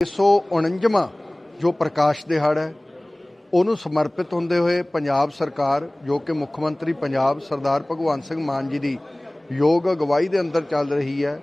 149ਵਾਂ ਜੋ ਪ੍ਰਕਾਸ਼ ਦਿਹਾੜਾ ਹੈ, ਉਹਨੂੰ ਸਮਰਪਿਤ ਹੁੰਦੇ ਹੋਏ ਪੰਜਾਬ ਸਰਕਾਰ, ਜੋ ਕਿ ਮੁੱਖ ਮੰਤਰੀ ਪੰਜਾਬ ਸਰਦਾਰ ਭਗਵੰਤ ਸਿੰਘ ਮਾਨ ਜੀ ਦੀ ਯੋਗ ਅਗਵਾਈ ਦੇ ਅੰਦਰ ਚੱਲ ਰਹੀ ਹੈ,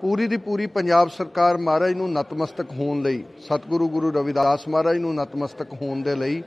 ਪੂਰੀ ਦੀ ਪੂਰੀ ਪੰਜਾਬ ਸਰਕਾਰ ਮਹਾਰਾਜ ਨੂੰ ਨਤਮਸਤਕ ਹੋਣ ਲਈ, ਸਤਿਗੁਰੂ ਗੁਰੂ ਰਵਿਦਾਸ ਮਹਾਰਾਜ ਨੂੰ ਨਤਮਸਤਕ ਹੋਣ ਦੇ ਲਈ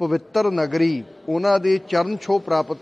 ਪਵਿੱਤਰ ਨਗਰੀ, ਉਹਨਾਂ ਦੇ ਚਰਨ ਛੋਹ ਪ੍ਰਾਪਤ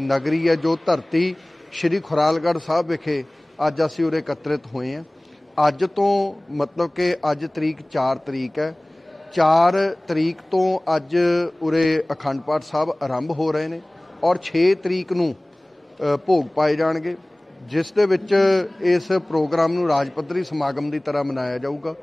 ਨਗਰੀ ਹੈ, ਜੋ ਧਰਤੀ ਸ਼੍ਰੀ ਖੁਰਾਲਗੜ੍ਹ ਸਾਹਿਬ ਵਿਖੇ ਅੱਜ ਅਸੀਂ ਉਰੇ ਇਕੱਤਰਿਤ ਹੋਏ ਹਾਂ। ਅੱਜ ਤੋਂ ਮਤਲਬ ਕਿ ਅੱਜ ਤਰੀਕ 4 ਤਰੀਕ ਹੈ। 4 ਤਰੀਕ ਤੋਂ ਅੱਜ ਉਰੇ ਅਖੰਡ ਪਾਠ ਸਾਹਿਬ ਆਰੰਭ ਹੋ ਰਹੇ ਨੇ ਔਰ 6 ਤਰੀਕ ਨੂੰ ਭੋਗ ਪਾਏ ਜਾਣਗੇ, ਜਿਸ ਦੇ ਵਿੱਚ ਇਸ ਪ੍ਰੋਗਰਾਮ ਨੂੰ ਰਾਜ ਪੱਧਰੀ ਸਮਾਗਮ ਦੀ ਤਰ੍ਹਾਂ ਮਨਾਇਆ ਜਾਊਗਾ।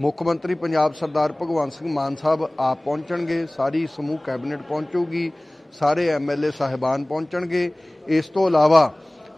ਮੁੱਖ ਮੰਤਰੀ ਪੰਜਾਬ ਸਰਦਾਰ ਭਗਵੰਤ ਸਿੰਘ ਮਾਨ ਸਾਹਿਬ ਆਪ ਪਹੁੰਚਣਗੇ, ਸਾਰੀ ਸਮੂਹ ਕੈਬਨਿਟ ਪਹੁੰਚੂਗੀ, ਸਾਰੇ ਐਮਐਲਏ ਸਾਹਿਬਾਨ ਪਹੁੰਚਣਗੇ। ਇਸ ਤੋਂ ਇਲਾਵਾ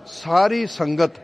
ਸਾਰੀ ਸੰਗਤ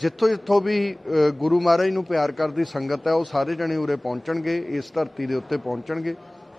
ਜਿੱਥੋਂ ਜਿੱਥੋਂ ਵੀ ਗੁਰੂ ਮਹਾਰਾਜ ਨੂੰ ਪਿਆਰ ਕਰਦੀ ਸੰਗਤ ਹੈ, ਉਹ ਸਾਰੇ ਜਣੇ ਉਰੇ ਪਹੁੰਚਣਗੇ, ਇਸ ਧਰਤੀ ਦੇ ਉੱਤੇ ਪਹੁੰਚਣਗੇ।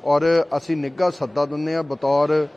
ਔਰ ਅਸੀਂ ਨਿੱਘਾ ਸੱਦਾ ਦਿੰਦੇ ਹਾਂ, ਬਤੌਰ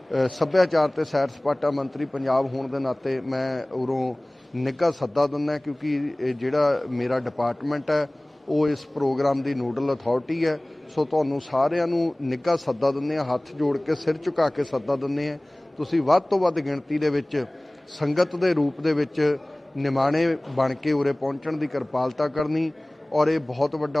ਸੱਭਿਆਚਾਰ ਤੇ ਸੈਰ ਸਪਾਟਾ ਮੰਤਰੀ ਪੰਜਾਬ ਹੋਣ ਦੇ ਨਾਤੇ ਮੈਂ ਉਰੋਂ ਨਿੱਘਾ ਸੱਦਾ ਦਿੰਦਾ ਕਿਉਂਕਿ ਜਿਹੜਾ ਮੇਰਾ ਡਿਪਾਰਟਮੈਂਟ ਹੈ, ਉਹ ਇਸ ਪ੍ਰੋਗਰਾਮ ਦੀ ਨੋਡਲ ਅਥਾਰਟੀ ਹੈ। ਸੋ ਤੁਹਾਨੂੰ ਸਾਰਿਆਂ ਨੂੰ ਨਿੱਘਾ ਸੱਦਾ ਦਿੰਦੇ ਆ ਹੱਥ ਜੋੜ ਕੇ, ਸਿਰ ਝੁਕਾ ਕੇ ਸੱਦਾ ਦਿੰਦੇ ਆ ਤੁਸੀਂ ਵੱਧ ਤੋਂ ਵੱਧ ਗਿਣਤੀ ਦੇ ਵਿੱਚ ਸੰਗਤ ਦੇ ਰੂਪ ਦੇ ਵਿੱਚ ਨਿਮਾਣੇ ਬਣ ਕੇ ਉਰੇ ਪਹੁੰਚਣ ਦੀ ਕਿਰਪਾਲਤਾ ਕਰਨੀ ਔਰ ਇਹ ਬਹੁਤ ਵੱਡਾ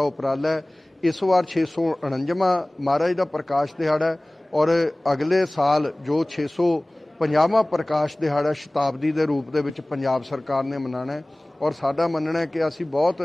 ਉਪਰਾਲਾ ਹੈ। ਇਸ ਵਾਰ 649ਵਾਂ ਮਹਾਰਾਜ ਦਾ ਪ੍ਰਕਾਸ਼ ਦਿਹਾੜਾ ਔਰ ਅਗਲੇ ਸਾਲ ਜੋ 650ਵਾਂ ਪ੍ਰਕਾਸ਼ ਦਿਹਾੜਾ ਸ਼ਤਾਬਦੀ ਦੇ ਰੂਪ ਦੇ ਵਿੱਚ ਪੰਜਾਬ ਸਰਕਾਰ ਨੇ ਮਨਾਉਣਾ ਔਰ ਸਾਡਾ ਮੰਨਣਾ ਹੈ ਕਿ ਅਸੀਂ ਬਹੁਤ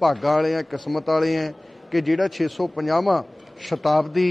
ਭਾਗਾਂ ਵਾਲੇ ਆ ਕਿਸਮਤ ਵਾਲੇ ਆ ਕਿ ਜਿਹੜਾ 650ਵਾਂ ਸ਼ਤਾਬਦੀ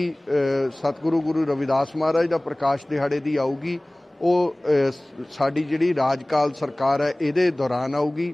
ਸਤਿਗੁਰੂ ਗੁਰੂ ਰਵਿਦਾਸ ਮਹਾਰਾਜ ਦਾ ਪ੍ਰਕਾਸ਼ ਦਿਹਾੜੇ ਦੀ ਆਊਗੀ ਉਹ ਸਾਡੀ ਜਿਹੜੀ ਰਾਜਕਾਲ ਸਰਕਾਰ ਹੈ, ਇਹਦੇ ਦੌਰਾਨ ਆਊਗੀ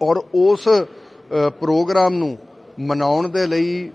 ਔਰ ਉਸ ਪ੍ਰੋਗਰਾਮ ਨੂੰ ਮਨਾਉਣ ਦੇ ਲਈ,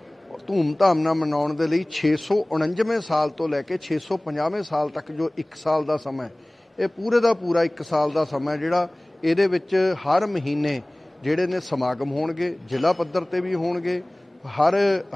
ਧੂਮ-ਧਾਮ ਨਾਲ ਮਨਾਉਣ ਦੇ ਲਈ 649ਵੇਂ ਸਾਲ ਤੋਂ ਲੈ ਕੇ 650ਵੇਂ ਸਾਲ ਤੱਕ ਜੋ 1 ਸਾਲ ਦਾ ਸਮਾਂ ਇਹ ਪੂਰੇ ਦਾ ਪੂਰਾ 1 ਸਾਲ ਦਾ ਸਮਾਂ ਜਿਹੜਾ ਇਹਦੇ ਵਿੱਚ ਹਰ ਮਹੀਨੇ ਜਿਹੜੇ ਨੇ ਸਮਾਗਮ ਹੋਣਗੇ, ਜ਼ਿਲ੍ਹਾ ਪੱਧਰ ਤੇ ਵੀ ਹੋਣਗੇ, ਹਰ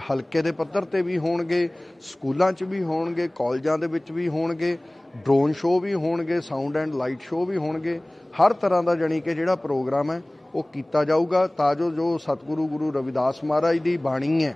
ਹਲਕੇ ਦੇ ਪੱਧਰ ਤੇ ਵੀ ਹੋਣਗੇ, ਸਕੂਲਾਂ 'ਚ ਵੀ ਹੋਣਗੇ, ਕਾਲਜਾਂ ਦੇ ਵਿੱਚ ਵੀ ਹੋਣਗੇ ਡਰੋਨ ਸ਼ੋਅ ਵੀ ਹੋਣਗੇ ਸਾਊਂਡ ਐਂਡ ਲਾਈਟ ਸ਼ੋਅ ਵੀ ਹੋਣਗੇ, ਹਰ ਤਰ੍ਹਾਂ ਦਾ ਜਾਣੀ ਕਿ ਜਿਹੜਾ ਪ੍ਰੋਗਰਾਮ ਹੈ, ਉਹ ਕੀਤਾ ਜਾਊਗਾ। ਤਾਂ ਜੋ ਜੋ ਸਤਿਗੁਰੂ ਗੁਰੂ ਰਵਿਦਾਸ ਮਹਾਰਾਜ ਦੀ ਬਾਣੀ ਹੈ,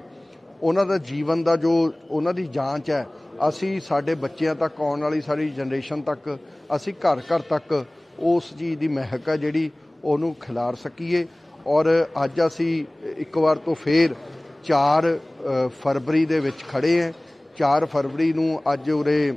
ਉਹਨਾਂ ਦਾ ਜੀਵਨ ਦਾ ਜੋ ਉਹਨਾਂ ਦੀ ਜਾਂਚ ਹੈ, ਅਸੀਂ ਸਾਡੇ ਬੱਚਿਆਂ ਤੱਕ ਆਉਣ ਵਾਲੀ ਸਾਰੀ ਜਨਰੇਸ਼ਨ ਤੱਕ, ਅਸੀਂ ਘਰ ਘਰ ਤੱਕ ਉਸ ਚੀਜ਼ ਦੀ ਮਹਿਕ ਹੈ ਜਿਹੜੀ ਉਹਨੂੰ ਖਿਲਾਰ ਸਕੀਏ। ਔਰ ਅੱਜ ਅਸੀਂ ਇੱਕ ਵਾਰ ਤੋਂ ਫੇਰ 4 ਫਰਵਰੀ ਦੇ ਵਿੱਚ ਖੜੇ ਹਾਂ। 4 ਫਰਵਰੀ ਨੂੰ ਅੱਜ ਉਰੇ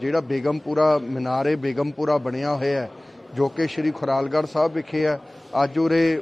ਜਿਹੜਾ ਬੇਗਮਪੁਰਾ ਮਨਾਰੇ ਬੇਗਮਪੁਰਾ ਬਣਿਆ ਹੋਇਆ ਹੈ, ਜੋ ਕਿ ਸ਼੍ਰੀ ਖੁਰਾਲਗੜ੍ਹ ਸਾਹਿਬ ਵਿਖੇ ਹੈ, ਅੱਜ ਉਰੇ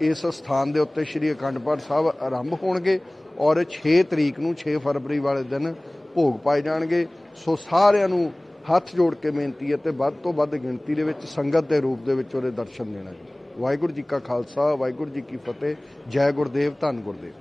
ਇਸ ਸਥਾਨ ਦੇ ਉੱਤੇ ਸ਼੍ਰੀ ਅਖੰਡ ਪਾਠ ਸਾਹਿਬ ਆਰੰਭ ਹੋਣਗੇ ਔਰ 6 ਤਰੀਕ ਨੂੰ 6 ਫਰਵਰੀ ਵਾਲੇ ਦਿਨ ਭੋਗ ਪਾਏ ਜਾਣਗੇ। ਸੋ ਸਾਰਿਆਂ ਨੂੰ ਹੱਥ ਜੋੜ ਕੇ ਬੇਨਤੀ ਹੈ ਤੇ ਵੱਧ ਤੋਂ ਵੱਧ ਗਿਣਤੀ ਦੇ ਵਿੱਚ, ਸੰਗਤ ਦੇ ਰੂਪ ਦੇ ਵਿੱਚ ਉਹਦੇ ਦਰਸ਼ਨ ਦੇਣਾ ਜੀ। ਵਾਹਿਗੁਰੂ ਜੀ ਕਾ ਖਾਲਸਾ, ਵਾਹਿਗੁਰੂ ਜੀ ਕੀ ਫਤਿਹ, ਜੈ ਗੁਰਦੇਵ, ਧੰਨ ਗੁਰਦੇਵ।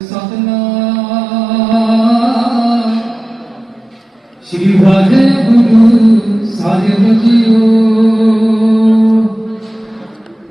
ਸਤਨਾਮ ਸ੍ਰੀ ਵਾਹਿਗੁਰੂ ਸਾਹਿਬ ਜੀਓ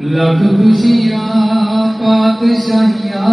ਲੱਖ ਖੁਸ਼ੀਆਂ ਪਾਤਸ਼ਾਹੀਆਂ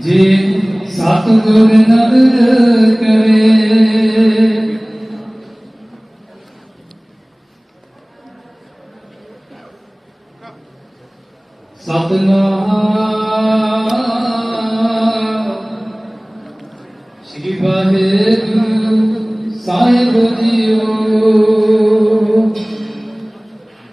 ਜੇ ਸਤਿਗੁਰ ਨਦਰ ਕਰੇ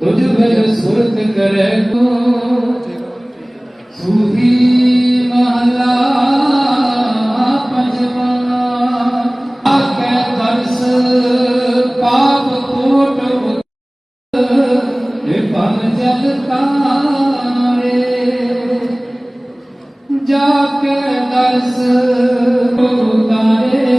तुझ में सुरत करे को सूही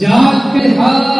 ਸਦਾਰੇ ਜਾ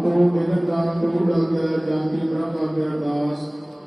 ਤਾਪੋ ਬਿਨ ਤਾਪ ਡਗ ਜਾਂਤੀ ਬ੍ਰਹਮ ਅਰਦਾਸ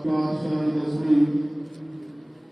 ਪਾਸ਼ਾ ਦਸਵੀ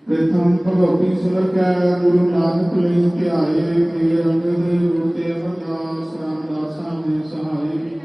ਪ੍ਰਥਮ ਭਗਵਤੀ ਸੁਨਰ ਗੁਰੂ ਨਾਨਕ ਲਈ ਧਿਆਏ ਫੇਰ ਅੰਗਦ ਗੁਰੂ ਤੇ ਅਮਰਦਾਸ ਰਾਮਦਾਸਾਂ ਦੇ ਸਹਾਈ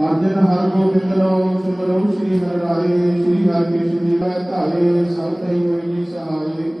ਅਰਜਨ ਹਰ ਗੋਬਿੰਦ ਰੋ ਸੁਮਰੋ ਸ੍ਰੀ ਹਰਿ ਸ੍ਰੀ ਹਰਿ ਕ੍ਰਿਸ਼ਨ ਜੀ ਕਾ ਧਾਰੇ ਸਭ ਤੈ ਹੋਈ ਜੀ ਸਹਾਈ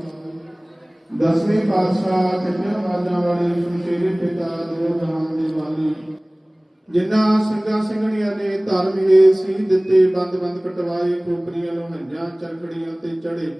ਦਸਵੇਂ ਪਾਤਸ਼ਾਹ ਚੱਜਣ ਵਾਜਾਂ ਵਾਲੇ ਸੁਸ਼ੇਰੇ ਪਿਤਾ ਦੋ ਜਹਾਨ ਦੇ ਵਾਲੀ ਜਿਨ੍ਹਾਂ ਸਿੰਘਾਂ ਸਿੰਘਣੀਆਂ ਨੇ ਧਰਮ ਇਹ ਸੀ ਦਿੱਤੇ, ਬੰਦ ਬੰਦ ਕਟਵਾਏ, ਖੋਪਰੀਆਂ ਲੋਹੰਜਾਂ ਚਰਖੜੀਆਂ ਤੇ ਚੜੇ।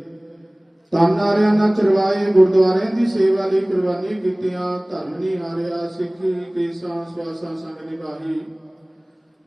ਤਾਨਾਰਿਆਂ ਨਾਲ ਚਰਵਾਏ, ਗੁਰਦੁਆਰਿਆਂ ਦੀ ਸੇਵਾ ਲਈ ਕੁਰਬਾਨੀ ਕੀਤੀਆਂ, ਧਰਮ ਨਹੀਂ ਹਾਰਿਆ, ਸਿੱਖੀ, ਕੇਸਾਂ, ਸਵਾਸਾਂ ਸੰਗ ਨਿਭਾਈ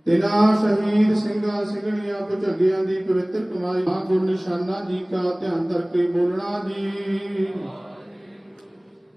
ਤਿਨਾ ਸ਼ਹੀਦ ਸਿੰਘਾਂ ਸਿੰਘਣੀਆਂ, ਭੁਜੰਗਿਆਂ ਦੀ ਪਵਿੱਤਰ ਕਮਾਈ ਆ ਗੁਰ ਨਿਸ਼ਾਨਾ ਜੀ ਕਾ ਧਿਆਨ ਧਰ ਕੇ ਬੋਲਣਾ ਜੀ।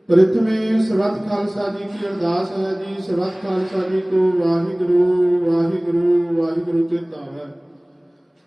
ਪ੍ਰਥਮੇ ਸਰਬੱਤ ਖਾਲਸਾ ਜੀ ਕੀ ਅਰਦਾਸ ਹੈ ਜੀ ਸਰਬੱਤ ਖਾਲਸਾ ਜੀ ਕੋ ਵਾਹਿਗੁਰੂ ਵਾਹਿਗੁਰੂ ਵਾਹਿਗੁਰੂ ਚੇਤਾਵੈ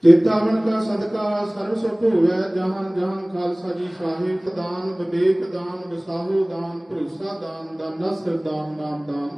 ਚੇਤਾਵਨ ਕਾ ਸਦਕਾ ਸਰਬ ਸੁਖ ਹੋਵੇ ਜਹਾਂ ਜਹਾਂ ਖਾਲਸਾ ਜੀ ਸਾਹਿਬ ਦਾਨ ਵਿਵੇਕ ਦਾਨ, ਵਿਸਾਹੂ ਦਾਨ, ਭਰੋਸਾ ਦਾਨ, ਦਾਨਾ ਸਰਦਾਨ ਨਾਮ ਦਾਨ।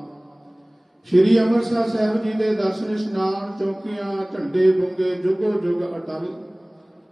ਸ਼੍ਰੀ ਅੰਮ੍ਰਿਤਸਰ ਸਾਹਿਬ ਜੀ ਦੇ ਦਰਸ਼ਨ ਇਸ਼ਨਾਨ ਚੌਕੀਆਂ, ਝੰਡੇ ਬੁੰਗੇ, ਜੁਗੋ ਜੁਗ ਅਟਲ।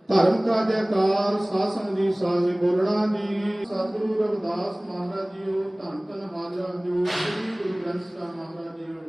ਧਰਮ ਕਾ ਜੈਕਾਰ, ਸਾਸਨ ਜੀ ਸਾਹਿਬ ਬੋਲਣਾ ਜੀ ਸਤਿਗੁਰੂ ਰਵਿਦਾਸ ਮਹਾਰਾਜ ਜੀਓ, ਧੰਨ ਧੰਨ ਹਾਜ਼ਰ ਜੋ ਸ੍ਰੀ ਗੁਰੂ ਗ੍ਰੰਥ ਸਾਹਿਬ ਮਹਾਰਾਜ ਜੀਓ।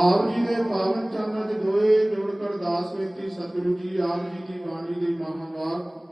ਆਪ ਜੀ ਦੇ ਪਾਵਨ ਚਰਨਾਂ 'ਚ ਦੋਏ ਜੋੜ ਕਰ ਅਰਦਾਸ ਬੇਨਤੀ ਸਤਿਗੁਰੂ ਜੀ, ਆਪ ਜੀ ਦੀ ਬਾਣੀ ਦੇ ਮਹਾਵਾਕ।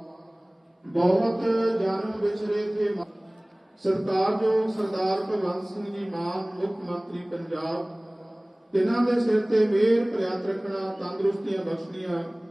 ਬਹੁਤ ਜਨਮ ਵਿਚਰੇ ਥੇ ਮਾ- ਸਤਿਕਾਰਯੋਗ ਸਰਦਾਰ ਭਗਵੰਤ ਸਿੰਘ ਜੀ ਮਾਨ, ਮੁੱਖ ਮੰਤਰੀ ਪੰਜਾਬ। ਤਿਨਾਂ ਦੇ ਸਿਰ ਤੇ ਮਿਹਰ ਪ੍ਰਿਆਤ ਰੱਖਣਾ, ਤੰਦਰੁਸਤੀਆਂ ਬਖਸ਼ਣੀਆਂ।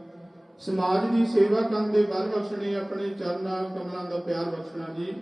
ਸਮਾਜ ਦੀ ਸੇਵਾ ਕਰਨ ਦੇ ਬਲ ਬਖਸ਼ਣੇ, ਆਪਣੇ ਚਰਨਾਂ ਕਮਲਾਂ ਦਾ ਪਿਆਰ ਬਖਸ਼ਣਾ ਜੀ।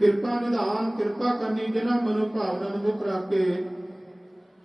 ਕਿਰਪਾ ਨਿਧਾਨ, ਕਿਰਪਾ ਕਰਨੀ ਜਿਨ੍ਹਾਂ ਮਨੋਭਾਵਨਾ ਨੂੰ ਮੁੱਖ ਰੱਖ ਕੇ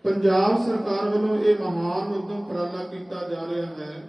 ਪੰਜਾਬ ਸਰਕਾਰ ਵੱਲੋਂ ਇਹ ਮਹਾਨ ਉਦਮ ਉਪਰਾਲਾ ਕੀਤਾ ਜਾ ਰਿਹਾ ਹੈ।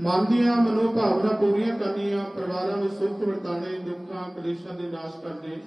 ਮਨ ਦੀਆਂ ਮਨੋਭਾਵਨਾ ਪੂਰੀਆਂ ਕਰਨੀਆਂ, ਪਰਿਵਾਰਾਂ ਵਿੱਚ ਸੁੱਖ ਵਰਤਾਣੇ ਦੁੱਖਾਂ, ਕਲੇਸ਼ਾਂ ਦੇ ਨਾਸ਼ ਕਰਨੇ,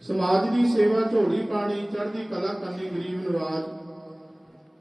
ਸਮਾਜ ਦੀ ਸੇਵਾ, ਝੋਲੀ ਪਾਣੀ, ਚੜ੍ਹਦੀ ਕਲਾ ਕਰਨੀ, ਗਰੀਬ ਨਿਵਾਜ਼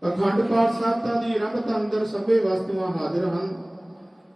ਅਖੰਡ ਪਾਠ ਸਾਹਿਬਤਾ ਦੀ ਰੰਗਤ ਅੰਦਰ ਸਭੇ ਵਸਤੂਆਂ ਹਾਜ਼ਰ ਹਨ।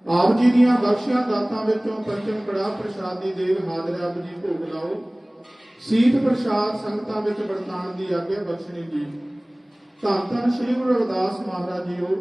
ਆਪ ਜੀ ਦੀਆਂ ਬਖਸ਼ੀਆਂ ਦਾਤਾਂ ਵਿੱਚੋਂ ਪੰਚਮ ਕੜਾ ਪ੍ਰਸ਼ਾਦ ਦੀ ਦੇਗ ਹਾਜ਼ਰ ਆਪ ਜੀ ਭੋਗ ਲਾਓ। ਸੀਤ ਪ੍ਰਸ਼ਾਦ ਸੰਗਤਾਂ ਵਿੱਚ ਵਰਤਾਨ ਦੀ ਆਗਿਆ ਬਖਸ਼ਣੀ ਜੀ। ਧੰਨ ਧੰਨ ਸ੍ਰੀ ਗੁਰੂ ਰਵਿਦਾਸ ਮਹਾਰਾਜ ਜੀਓ।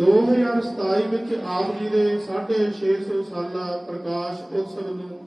2027 ਵਿੱਚ ਆਪ ਜੀ ਦੇ 650 ਸਾਲਾ ਪ੍ਰਕਾਸ਼ ਉਤਸਵ ਨੂੰ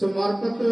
ਸਮਰਪਿਤ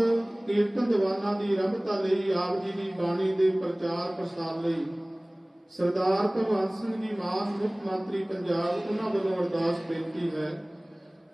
ਕੀਰਤਨ ਦੀਵਾਨਾਂ ਦੀ ਰਮਤਾ ਲਈ ਆਪ ਜੀ ਦੀ ਬਾਣੀ ਦੇ ਪ੍ਰਚਾਰ ਪ੍ਰਸਾਰ ਲਈ ਸਰਦਾਰ ਭਗਵੰਤ ਸਿੰਘ ਜੀ ਮਾਨ, ਮੁੱਖ ਮੰਤਰੀ ਪੰਜਾਬ, ਉਹਨਾਂ ਵੱਲੋਂ ਅਰਦਾਸ ਬੇਨਤੀ ਹੈ,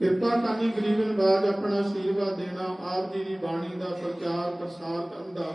ਕਿਰਪਾ ਕਰਨੀ ਗਰੀਬ ਨਵਾਜ ਆਪਣਾ ਆਸ਼ੀਰਵਾਦ ਦੇਣਾ, ਆਪ ਜੀ ਦੀ ਬਾਣੀ ਦਾ ਪ੍ਰਚਾਰ, ਪ੍ਰਸਾਰ ਕਰਨ ਦਾ।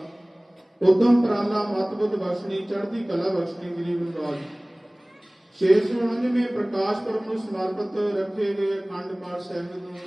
ਉਦਮ ਪ੍ਰਾਲਾ ਮਤਬੁੱਧ ਬਖਸ਼ਣੀ ਚੜ੍ਹਦੀ ਕਲਾ ਬਖਸ਼ਣੀ ਗਰੀਬ ਨਵਾਜ 649ਵੇਂ ਪ੍ਰਕਾਸ਼ ਪੁਰਬ ਨੂੰ ਸਮਰਪਿਤ ਰੱਖੇ ਗਏ ਅਖੰਡ ਪਾਠ ਸਾਹਿਬ ਨੂੰ।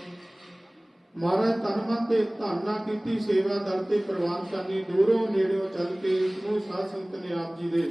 ਮਹਾਰਾਜ ਤਨ ਤੇ ਧੰਨਾ ਕੀਤੀ, ਸੇਵਾ ਦਰ ਤੇ ਪ੍ਰਵਾਨ ਕਰਨੀ, ਦੂਰੋਂ ਨੇੜਿਓਂ ਚੱਲ ਕੇ ਸਮੂਹ ਸਾਧ ਸੰਗਤ ਨੇ ਆਪ ਜੀ ਦੇ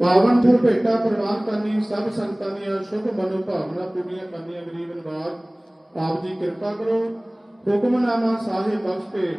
ਪਾਵਨ ਫਿਰ ਭੇਟਾ ਪ੍ਰਵਾਨ ਕਰਨੀ, ਸਭ ਸੰਗਤਾਂ ਦੀਆਂ ਸ਼ੁਭ ਮਨੋ ਭਾਵਨਾ ਪੂਰੀਆਂ ਕਰਨੀਆਂ, ਗਰੀਬ ਨਵਾਜ ਆਪ ਜੀ ਕਿਰਪਾ ਕਰੋ। ਹੁਕਮਨਾਮਾ ਸਾਹਿਬ ਬਖਸ਼ ਕੇ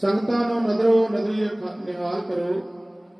ਸੰਗਤਾਂ ਨੂੰ ਨਦਰੋ ਨਦਰੀ ਨਿਹਾਲ ਕਰੋ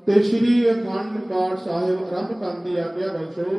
ਤੇ ਸ਼੍ਰੀ ਅਖੰਡ ਪਾਠ ਸਾਹਿਬ ਆਰੰਭ ਕਰਨ ਦੀ ਆਗਿਆ ਬਖਸ਼ੋ।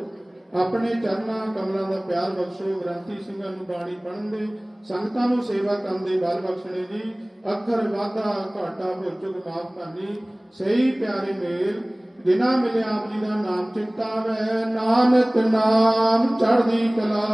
ਆਪਣੇ ਚਰਨਾਂ, ਕਮਲਾਂ ਦਾ ਪਿਆਰ ਬਖਸ਼ੋ। ਗ੍ਰੰਥੀ ਸਿੰਘਾਂ ਨੂੰ ਬਾਣੀ ਪੜ੍ਹਨ ਦੇ, ਸੰਗਤਾਂ ਨੂੰ ਸੇਵਾ ਕਰਨ ਦੇ ਬਲ ਬਖਸ਼ਣੇ ਜੀ। ਅੱਖਰ ਵਾਧਾ, ਘਾਟਾ, ਭੁੱਲ ਚੁੱਕ ਮਾਫ ਕਰਨੀ। ਸਹੀ ਪਿਆਰੇ ਮੇਲ ਬਿਨਾ ਮਿਲਿਆ ਆਪ ਜੀ ਦਾ ਨਾਮ ਚਿੰਤਾਵੈ ਨਾਨਕ ਨਾਮ ਚੜ੍ਹਦੀ ਕਲਾ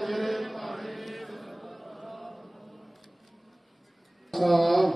ਤੇਰੇ ਖਾਲਸਾ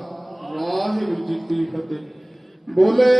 ਵਾਹਿਗੁਰੂ ਜੀ ਕੀ ਫਤਿਹ। ਬੋਲੇ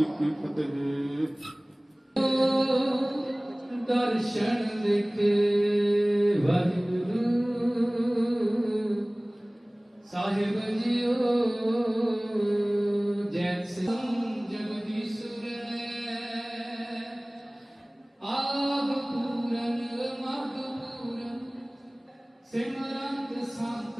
ਵਾਹਿਗੁਰੂ ਜੀ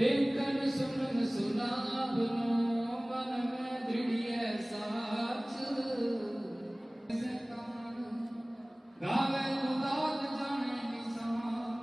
ਪੇਕਨ ਸੁਨਨ ਸੁਨਾਵਨੋ ਮਨ ਮੈਂ ਦ੍ਰਿੜੀਐ ਸਾਚ ਕਾਨ ਗਾਵੇ ਉਦਾਤ ਜਾਣੇ ਨਿਸਾਨ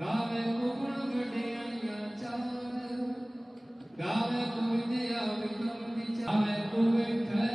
ਗਾਵੇ ਗੁਣ ਗੜਿਆਈਆਂ ਚਾਰ। ਗਾਵੇ ਵਿਦਿਆ ਵਿਦਮ ਵਿਚਾਵੇ ਕੋਵੇ ਖੈ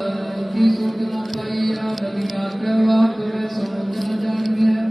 ਕੀ ਸੁਧ ਨਾ ਪਈਆ ਨਦੀਆਂ ਪ੍ਰਵਾਹ ਤੁਰੇ ਸਮੁੰਦ ਨ ਜਾਣਿਆ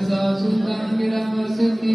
ਸਾ ਸੁਲਤਾਨ ਮੇਰਾ ਮਸਤੀ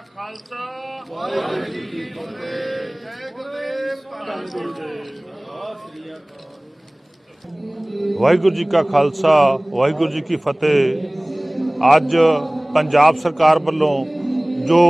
ਵਾਹਿਗੁਰੂ ਜੀ ਕਾ ਖਾਲਸਾ ਵਾਹਿਗੁਰੂ ਜੀ। ਕੀ ਫਤਿਹ ਜੈ ਗੁਰਦੇਵ ਧੰਨ ਗੁਰਦੇਵ ਵਾਹਿਗੁਰੂ ਜੀ ਕਾ ਖਾਲਸਾ, ਵਾਹਿਗੁਰੂ ਜੀ ਕੀ ਫਤਿਹ। ਅੱਜ ਪੰਜਾਬ ਸਰਕਾਰ ਵੱਲੋਂ ਜੋ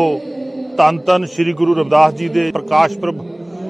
ਧੰਨ ਧੰਨ ਸ੍ਰੀ ਗੁਰੂ ਰਵਿਦਾਸ ਜੀ ਦੇ ਪ੍ਰਕਾਸ਼ ਪੁਰਬ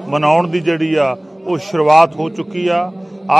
ਮਨਾਉਣ ਦੀ ਜਿਹੜੀ ਆ, ਉਹ ਸ਼ੁਰੂਆਤ ਹੋ ਚੁੱਕੀ ਆ।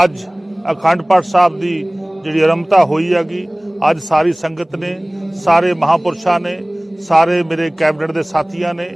ਅੱਜ ਅਖੰਡ ਪਾਠ ਸਾਹਿਬ ਦੀ ਜਿਹੜੀ ਆਰੰਭਤਾ ਹੋਈ ਹੈਗੀ, ਅੱਜ ਸਾਰੀ ਸੰਗਤ ਨੇ, ਸਾਰੇ ਮਹਾਪੁਰਸ਼ਾਂ ਨੇ ਸਾਰੇ ਮੇਰੇ ਕੈਬਨਿਟ ਦੇ ਸਾਥੀਆਂ ਨੇ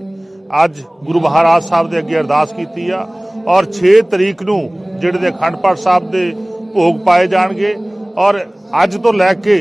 ਅੱਜ ਗੁਰੂ ਮਹਾਰਾਜ ਸਾਹਿਬ ਦੇ ਅੱਗੇ ਅਰਦਾਸ ਕੀਤੀ ਆ ਔਰ 6 ਤਰੀਕ ਨੂੰ ਜਿਹੜੇ ਦੇ ਅਖੰਡ ਪਾਠ ਸਾਹਿਬ ਦੇ ਭੋਗ ਪਾਏ ਜਾਣਗੇ ਔਰ ਅੱਜ ਤੋਂ ਲੈ ਕੇ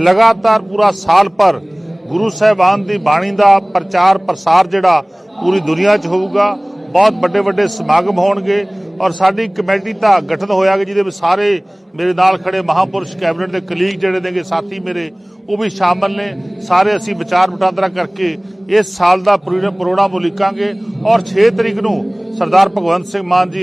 ਲਗਾਤਾਰ ਪੂਰਾ ਸਾਲ ਭਰ ਗੁਰੂ ਸਾਹਿਬਾਨ ਦੀ ਬਾਣੀ ਦਾ ਪ੍ਰਚਾਰ ਪ੍ਰਸਾਰ ਜਿਹੜਾ ਪੂਰੀ ਦੁਨੀਆ 'ਚ ਹੋਊਗਾ, ਬਹੁਤ ਵੱਡੇ ਵੱਡੇ ਸਮਾਗਮ ਹੋਣਗੇ ਔਰ ਸਾਡੀ ਕਮੇਟੀ ਦਾ ਗਠਨ ਹੋਇਆ ਕਿ ਜਿਹਦੇ ਵਿੱਚ ਸਾਰੇ ਮੇਰੇ ਨਾਲ ਖੜੇ ਮਹਾਪੁਰਸ਼ ਕੈਬਨਿਟ ਦੇ ਕਲੀਗ ਜਿਹੜੇ ਨੇਗੇ, ਸਾਥੀ ਮੇਰੇ ਉਹ ਵੀ ਸ਼ਾਮਲ ਨੇ। ਸਾਰੇ ਅਸੀਂ ਵਿਚਾਰ ਵਟਾਂਦਰਾ ਕਰਕੇ ਇਸ ਸਾਲ ਦਾ ਪ੍ਰੋ- ਪ੍ਰੋਗਰਾਮ ਉਲੀਕਾਂਗੇ ਔਰ 6 ਤਰੀਕ ਨੂੰ ਸਰਦਾਰ ਭਗਵੰਤ ਸਿੰਘ ਮਾਨ ਜੀ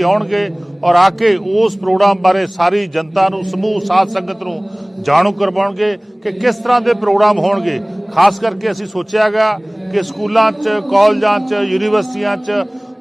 ਆਉਣਗੇ ਔਰ ਆ ਕੇ ਉਸ ਪ੍ਰੋਗਰਾਮ ਬਾਰੇ ਸਾਰੀ ਜਨਤਾ ਨੂੰ, ਸਮੂਹ, ਸਾਧ ਸੰਗਤ ਨੂੰ ਜਾਣੂ ਕਰਵਾਉਣਗੇ ਕਿ ਕਿਸ ਤਰ੍ਹਾਂ ਦੇ ਪ੍ਰੋਗਰਾਮ ਹੋਣਗੇ। ਖਾਸ ਕਰਕੇ ਅਸੀਂ ਸੋਚਿਆ ਗਿਆ ਕਿ ਸਕੂਲਾਂ 'ਚ, ਕਾਲਜਾਂ 'ਚ, ਯੂਨੀਵਰਸਿਟੀਆਂ 'ਚ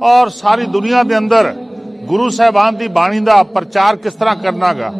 ਔਰ ਸਾਰੀ ਦੁਨੀਆ ਦੇ ਅੰਦਰ ਗੁਰੂ ਸਾਹਿਬਾਨ ਦੀ ਬਾਣੀ ਦਾ ਪ੍ਰਚਾਰ ਕਿਸ ਤਰ੍ਹਾਂ ਕਰਨਾਗਾ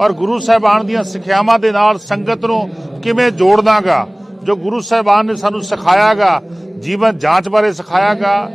ਔਰ ਗੁਰੂ ਸਾਹਿਬਾਨ ਦੀਆਂ ਸਿੱਖਿਆਵਾਂ ਦੇ ਨਾਲ ਸੰਗਤ ਨੂੰ ਕਿਵੇਂ ਜੋੜਨਾਗਾ, ਜੋ ਗੁਰੂ ਸਾਹਿਬਾਨ ਨੇ ਸਾਨੂੰ ਸਿਖਾਇਆਗਾ, ਜੀਵਨ ਜਾਂਚ ਬਾਰੇ ਸਿਖਾਇਆਗਾ,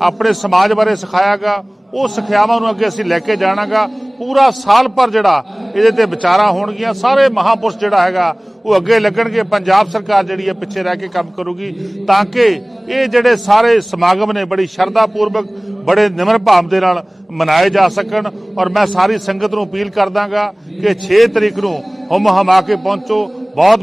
ਆਪਣੇ ਸਮਾਜ ਬਾਰੇ ਸਿਖਾਇਆਗਾ ਉਹ ਸਿੱਖਿਆਵਾਂ ਨੂੰ ਅੱਗੇ ਅਸੀਂ ਲੈ ਕੇ ਜਾਣਾਗਾ। ਪੂਰਾ ਸਾਲ ਭਰ ਜਿਹੜਾ ਇਹਦੇ ਤੇ ਵਿਚਾਰਾਂ ਹੋਣਗੀਆਂ। ਸਾਰੇ ਮਹਾਪੁਰਸ਼ ਜਿਹੜਾ ਹੈਗਾ, ਉਹ ਅੱਗੇ ਲੱਗਣਗੇ। ਪੰਜਾਬ ਸਰਕਾਰ ਜਿਹੜੀ ਹੈ ਪਿੱਛੇ ਰਹਿ ਕੇ ਕੰਮ ਕਰੂਗੀ ਤਾਂ ਕਿ ਇਹ ਜਿਹੜੇ ਸਾਰੇ ਸਮਾਗਮ ਨੇ, ਬੜੀ ਸ਼ਰਧਾ ਪੂਰਵਕ ਬੜੇ ਨਿਮਰ ਭਾਵ ਦੇ ਨਾਲ ਮਨਾਏ ਜਾ ਸਕਣ। ਔਰ ਮੈਂ ਸਾਰੀ ਸੰਗਤ ਨੂੰ ਅਪੀਲ ਕਰਦਾਗਾ ਕਿ 6 ਤਰੀਕ ਨੂੰ ਹਮ ਹਮਾ ਕੇ ਪਹੁੰਚੋ। ਬਹੁਤ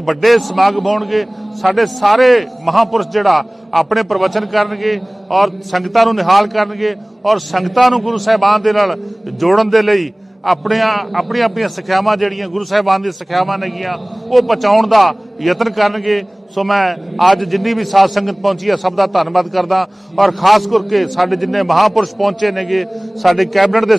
ਵੱਡੇ ਸਮਾਗਮ ਹੋਣਗੇ। ਸਾਡੇ ਸਾਰੇ ਮਹਾਪੁਰਸ਼ ਜਿਹੜਾ ਆਪਣੇ ਪ੍ਰਵਚਨ ਕਰਨਗੇ ਔਰ ਸੰਗਤਾਂ ਨੂੰ ਨਿਹਾਲ ਕਰਨਗੇ ਔਰ ਸੰਗਤਾਂ ਨੂੰ ਗੁਰੂ ਸਾਹਿਬਾਨ ਦੇ ਨਾਲ ਜੋੜਨ ਦੇ ਲਈ ਆਪਣੀਆਂ ਆਪਣੀਆਂ ਆਪਣੀਆਂ ਸਿੱਖਿਆਵਾਂ ਜਿਹੜੀਆਂ ਗੁਰੂ ਸਾਹਿਬਾਨ ਦੀਆਂ ਸਿੱਖਿਆਵਾਂ ਨੇਗੀਆਂ ਉਹ ਪਹੁੰਚਾਉਣ ਦਾ ਯਤਨ ਕਰਨਗੇ। ਸੋ ਮੈਂ ਅੱਜ ਜਿੰਨੀ ਵੀ ਸਾਧ ਸੰਗਤ ਪਹੁੰਚੀ ਹੈ, ਸਭ ਦਾ ਧੰਨਵਾਦ ਕਰਦਾ। ਔਰ ਖਾਸ ਕਰਕੇ ਸਾਡੇ ਜਿੰਨੇ ਮਹਾਪੁਰਸ਼ ਪਹੁੰਚੇ ਨੇਗੇ, ਸਾਡੇ ਕੈਬਨਿਟ ਦੇ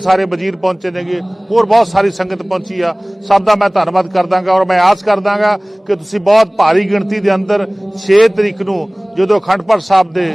ਸਾਰੇ ਵਜ਼ੀਰ ਪਹੁੰਚੇ ਨੇਗੇ, ਹੋਰ ਬਹੁਤ ਸਾਰੀ ਸੰਗਤ ਪਹੁੰਚੀ ਆ। ਸਭ ਦਾ ਮੈਂ ਧੰਨਵਾਦ ਕਰਦਾਗਾ ਔਰ ਮੈਂ ਆਸ ਕਰਦਾਗਾ ਕਿ ਤੁਸੀਂ ਬਹੁਤ ਭਾਰੀ ਗਿਣਤੀ ਦੇ ਅੰਦਰ 6 ਤਰੀਕ ਨੂੰ ਜਦੋਂ ਅਖੰਡ ਸਾਹਿਬ ਦੇ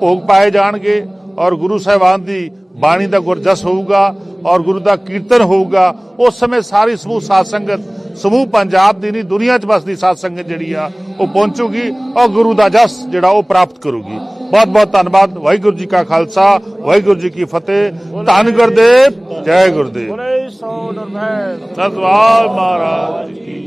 ਭੋਗ ਪਾਏ ਜਾਣਗੇ ਔਰ ਗੁਰੂ ਸਾਹਿਬਾਨ ਦੀ ਬਾਣੀ ਦਾ ਗੁਰਜਸ ਹੋਊਗਾ ਔਰ ਗੁਰੂ ਦਾ ਕੀਰਤਨ ਹੋਊਗਾ, ਉਸ ਸਮੇਂ ਸਾਰੀ ਸਮੂਹ ਸਾਧ ਸੰਗਤ, ਸਮੂਹ ਪੰਜਾਬ ਦੀ ਨਹੀਂ, ਦੁਨੀਆ 'ਚ ਵਸਦੀ ਸਾਧ ਸੰਗਤ ਜਿਹੜੀ ਆ, ਉਹ ਪਹੁੰਚੂਗੀ ਔਰ ਗੁਰੂ ਦਾ ਜਸ ਜਿਹੜਾ ਉਹ ਪ੍ਰਾਪਤ ਕਰੂਗੀ। ਬਹੁਤ ਬਹੁਤ ਧੰਨਵਾਦ, ਵਾਹਿਗੁਰੂ ਜੀ ਕਾ ਖਾਲਸਾ, ਵਾਹਿਗੁਰੂ ਜੀ ਕੀ ਫਤਿਹ, ਧੰਨ ਗੁਰਦੇਵ, ਜੈ ਗੁਰਦੇਵ। ਬੋਲੇ ਸੋ ਨਰਮੈ ਸਤਵਾਲ ਮਹਾਰਾਜ ਕੀ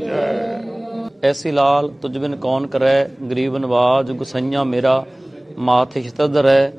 ਜੈ। ਐਸੀ ਲਾਲ, ਤੁਝ ਕੌਣ ਕਰੈ, ਗਰੀਬ ਨਵਾਜ ਗੁਸਈਆਂ ਮੇਰਾ, ਮਾਥੇ ਛਤਦਰ ਹੈ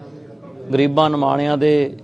ਗਰੀਬਾਂ ਨਿਮਾਣਿਆਂ ਦੇ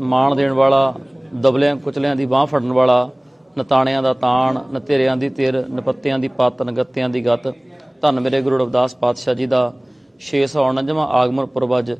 ਮਾਣ ਦੇਣ ਵਾਲਾ, ਦਬਲਿਆਂ, ਕੁਚਲਿਆਂ ਦੀ ਬਾਹ ਫੜਨ ਵਾਲਾ ਨਤਾਣਿਆਂ ਦਾ ਤਾਣ ਨਤੇਰਿਆਂ ਦੀ ਤਿਰ ਨਪੱਤਿਆਂ ਦੀ ਪੱਤ ਨਗੱਤਿਆਂ ਦੀ ਗੱਤ। ਧੰਨ ਮੇਰੇ ਗੁਰੂ ਰਵਿਦਾਸ ਪਾਤਸ਼ਾਹ ਜੀ ਦਾ 649ਵਾਂ ਆਗਮਨ ਪੁਰਬ ਅੱਜ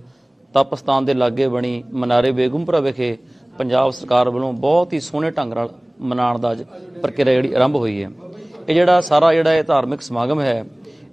ਤਪਸਤਾਨ ਦੇ ਲਾਗੇ ਬਣੀ ਮਨਾਰੇ ਬੇਗਮਪੁਰਾ ਵਿਖੇ ਪੰਜਾਬ ਸਰਕਾਰ ਵੱਲੋਂ ਬਹੁਤ ਹੀ ਸੋਹਣੇ ਢੰਗ ਨਾਲ ਮਨਾਉਣ ਦਾ ਅੱਜ ਪ੍ਰਕਿਰਿਆ ਜਿਹੜੀ ਆਰੰਭ ਹੋਈ ਹੈ। ਇਹ ਜਿਹੜਾ ਸਾਰਾ ਜਿਹੜਾ ਇਹ ਧਾਰਮਿਕ ਸਮਾਗਮ ਹੈ,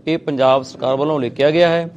ਇਹ ਪੰਜਾਬ ਸਰਕਾਰ ਵੱਲੋਂ ਲਿਖਿਆ ਗਿਆ ਹੈ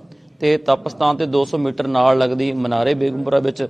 ਤੇ ਤਪਸਤਾਨ ਤੇ 200 ਮੀਟਰ ਨਾਲ ਲੱਗਦੀ ਮਨਾਰੇ ਬੇਗਮਪੁਰਾ ਵਿੱਚ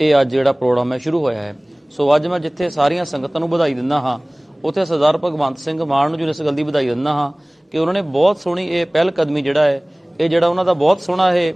ਇਹ ਅੱਜ ਜਿਹੜਾ ਪ੍ਰੋਗਰਾਮ ਹੈ, ਸ਼ੁਰੂ ਹੋਇਆ ਹੈ। ਸੋ ਅੱਜ ਮੈਂ ਜਿੱਥੇ ਸਾਰੀਆਂ ਸੰਗਤਾਂ ਨੂੰ ਵਧਾਈ ਦਿੰਦਾ ਹਾਂ, ਉੱਥੇ ਸਰਦਾਰ ਭਗਵੰਤ ਸਿੰਘ ਮਾਨ ਨੂੰ ਜੋ ਇਸ ਗੱਲ ਦੀ ਵਧਾਈ ਦਿੰਦਾ ਹਾਂ ਕਿ ਉਹਨਾਂ ਨੇ ਬਹੁਤ ਸੋਹਣੀ ਇਹ ਪਹਿਲ ਕਦਮੀ ਜਿਹੜਾ ਹੈ, ਇਹ ਜਿਹੜਾ ਉਹਨਾਂ ਦਾ ਬਹੁਤ ਸੋਹਣਾ ਇਹ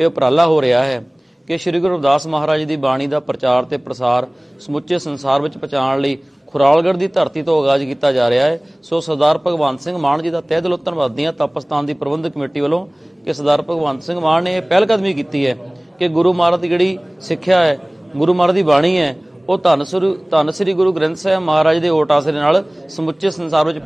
ਇਹ ਉਪਰਾਲਾ ਹੋ ਰਿਹਾ ਹੈ ਕਿ ਸ੍ਰੀ ਗੁਰੂ ਰਵਿਦਾਸ ਮਹਾਰਾਜ ਦੀ ਬਾਣੀ ਦਾ ਪ੍ਰਚਾਰ ਤੇ ਪ੍ਰਸਾਰ ਸਮੁੱਚੇ ਸੰਸਾਰ ਵਿੱਚ ਪਹੁੰਚਾਉਣ ਲਈ ਖੁਰਾਲਗੜ੍ਹ ਦੀ ਧਰਤੀ ਤੋਂ ਆਗਾਜ਼ ਕੀਤਾ ਜਾ ਰਿਹਾ ਹੈ। ਸੋ ਸਰਦਾਰ ਭਗਵੰਤ ਸਿੰਘ ਮਾਨ ਜੀ ਦਾ ਤਹਿ ਦਿਲੋਂ ਧੰਨਵਾਦੀ ਹਾਂ। ਤਪਸਤਾਨ ਦੀ ਪ੍ਰਬੰਧਕ ਕਮੇਟੀ ਵੱਲੋਂ ਕਿ ਸਰਦਾਰ ਭਗਵੰਤ ਸਿੰਘ ਮਾਨ ਨੇ ਇਹ ਪਹਿਲ ਕਦਮੀ ਕੀਤੀ ਹੈ। ਕਿ ਗੁਰੂ ਮਹਾਰਾਜ ਦੀ ਜਿਹੜੀ ਸਿੱਖਿਆ ਹੈ, ਗੁਰੂ ਮਹਾਰਾਜ ਦੀ ਬਾਣੀ ਹੈ, ਉਹ ਧੰਨ ਸ੍ਰੀ ਧੰਨ ਸ੍ਰੀ ਗੁਰੂ ਗ੍ਰੰਥ ਸਾਹਿਬ ਮਹਾਰਾਜ ਦੇ ਓਟ ਆਸਰੇ ਨਾਲ ਸਮੁੱਚੇ ਸੰਸਾਰ ਵਿੱਚ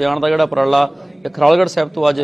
ਜਾਣ ਦਾ ਜਿਹੜਾ ਉਪਰਾਲਾ ਖਰਾਲਗੜ੍ਹ ਸਾਹਿਬ ਤੋਂ ਅੱਜ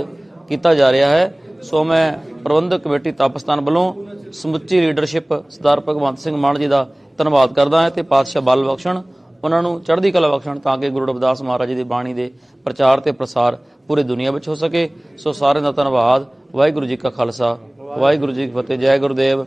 ਕੀਤਾ ਜਾ ਰਿਹਾ ਹੈ। ਸੋ ਮੈਂ ਪ੍ਰਬੰਧਕ ਕਮੇਟੀ ਤਾਪਸਤਾਨ ਵੱਲੋਂ ਸਮੁੱਚੀ ਲੀਡਰਸ਼ਿਪ ਸਰਦਾਰ ਭਗਵੰਤ ਸਿੰਘ ਮਾਨ ਜੀ ਦਾ ਧੰਨਵਾਦ ਕਰਦਾ ਹਾਂ ਤੇ ਪਾਤਸ਼ਾਹ ਬਲ ਬਖਸ਼ਣ, ਉਹਨਾਂ ਨੂੰ ਚੜ੍ਹਦੀ ਕਲਾ ਬਖਸ਼ਣ ਤਾਂ ਕਿ ਗੁਰੂ ਰਵਿਦਾਸ ਮਹਾਰਾਜ ਜੀ ਦੀ ਬਾਣੀ ਦੇ ਪ੍ਰਚਾਰ ਤੇ ਪ੍ਰਸਾਰ ਪੂਰੀ ਦੁਨੀਆ ਵਿੱਚ ਹੋ ਸਕੇ। ਸੋ ਸਾਰਿਆਂ ਦਾ ਧੰਨਵਾਦ, ਵਾਹਿਗੁਰੂ ਜੀ ਕਾ ਖਾਲਸਾ। ਵਾਹਿਗੁਰੂ ਜੀ ਕੀ ਫਤਿਹ, ਜੈ ਗੁਰਦੇਵ।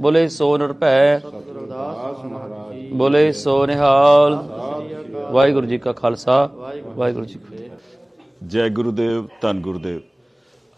ਬੋਲੇ ਸੋ ਨਿਰਭੈ ਬੋਲੇ ਸੋ ਨਿਹਾਲ। ਵਾਹਿਗੁਰੂ ਜੀ ਕਾ ਖਾਲਸਾ। ਵਾਹਿਗੁਰੂ ਜੀ ਕੀ ਫਤਿਹ। ਜੈ ਗੁਰੂਦੇਵ, ਧੰਨ ਗੁਰਦੇਵ।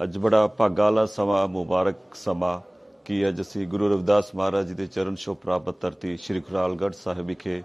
ਅੱਜ ਬੜਾ ਭਾਗਾ ਵਾਲਾ ਸਮਾਂ, ਮੁਬਾਰਕ ਸਮਾਂ ਕੀ ਅੱਜ ਅਸੀਂ ਗੁਰੂ ਰਵਿਦਾਸ ਮਹਾਰਾਜ ਜੀ ਦੇ ਚਰਨ ਛੋਹ ਪ੍ਰਾਪਤ ਧਰਤੀ ਸ਼੍ਰੀ ਖੁਰਾਲਗੜ੍ਹ ਸਾਹਿਬ ਵਿਖੇ,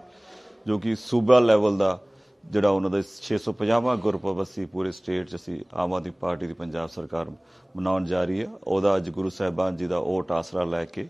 ਜੋ ਕਿ ਸੂਬਾ ਲੈਵਲ ਦਾ ਜਿਹੜਾ ਉਹਨਾਂ ਦਾ 650ਵਾਂ ਗੁਰਪੁਰਬ ਅਸੀਂ ਪੂਰੇ ਸਟੇਟ 'ਚ ਅਸੀਂ ਆਮ ਆਦਮੀ ਪਾਰਟੀ ਦੀ ਪੰਜਾਬ ਸਰਕਾਰ ਮਨਾਉਣ ਜਾ ਰਹੀ ਹੈ। ਉਹਦਾ ਅੱਜ ਗੁਰੂ ਸਾਹਿਬਾਨ ਜੀ ਦਾ ਓਟ ਆਸਰਾ ਲੈ ਕੇ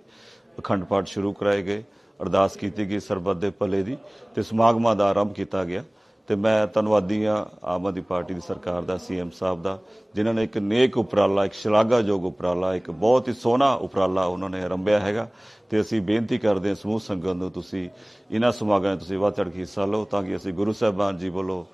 ਅਖੰਡ ਪਾਠ ਸ਼ੁਰੂ ਕਰਾਏ ਗਏ, ਅਰਦਾਸ ਕੀਤੀ ਗਈ ਸਰਬੱਤ ਦੇ ਭਲੇ ਦੀ ਤੇ ਸਮਾਗਮਾਂ ਦਾ ਆਰੰਭ ਕੀਤਾ ਗਿਆ। ਤੇ ਮੈਂ ਧੰਨਵਾਦੀ ਹਾਂ ਆਮ ਆਦਮੀ ਪਾਰਟੀ ਦੀ ਸਰਕਾਰ ਦਾ ਸੀਐਮ ਸਾਹਿਬ ਦਾ, ਜਿਨ੍ਹਾਂ ਨੇ ਇੱਕ ਨੇਕ ਉਪਰਾਲਾ, ਇੱਕ ਸ਼ਲਾਘਾਯੋਗ ਉਪਰਾਲਾ, ਇੱਕ ਬਹੁਤ ਹੀ ਸੋਹਣਾ ਉਪਰਾਲਾ ਉਹਨਾਂ ਨੇ ਆਰੰਭਿਆ ਹੈਗਾ। ਤੇ ਅਸੀਂ ਬੇਨਤੀ ਕਰਦੇ ਹਾਂ ਸਮੂਹ ਸੰਗਤ ਨੂੰ, ਤੁਸੀਂ ਇਹਨਾਂ ਸਮਾਗਮਾਂ 'ਚ ਤੁਸੀਂ ਵੱਧ ਚੜ੍ਹ ਕੇ ਹਿੱਸਾ ਲਓ ਤਾਂ ਕਿ ਅਸੀਂ ਗੁਰੂ ਸਾਹਿਬਾਨ ਜੀ ਵੱਲੋਂ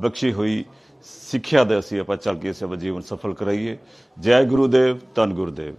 ਬਖਸ਼ੀ ਹੋਈ ਸਿੱਖਿਆ ਦੇ ਅਸੀਂ ਆਪਾਂ ਚੱਲ ਕੇ ਇਸ ਆਪਣਾ ਜੀਵਨ ਸਫਲ ਕਰਾਈਏ। ਜੈ ਗੁਰੂਦੇਵ, ਧੰਨ ਗੁਰਦੇਵ।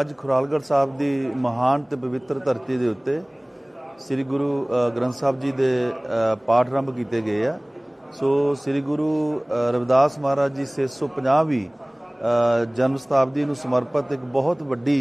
ਅੱਜ ਖੁਰਾਲਗੜ੍ਹ ਸਾਹਿਬ ਦੀ ਮਹਾਨ ਤੇ ਪਵਿੱਤਰ ਧਰਤੀ ਦੇ ਉੱਤੇ ਸ੍ਰੀ ਗੁਰੂ ਗ੍ਰੰਥ ਸਾਹਿਬ ਜੀ ਦੇ ਪਾਠ ਆਰੰਭ ਕੀਤੇ ਗਏ ਆ। ਸੋ ਸ੍ਰੀ ਗੁਰੂ ਰਵਿਦਾਸ ਮਹਾਰਾਜ ਜੀ 650ਵੀਂ ਅ, ਜਨਮ ਸ਼ਤਾਬਦੀ ਨੂੰ ਸਮਰਪਿਤ ਇੱਕ ਬਹੁਤ ਵੱਡੀ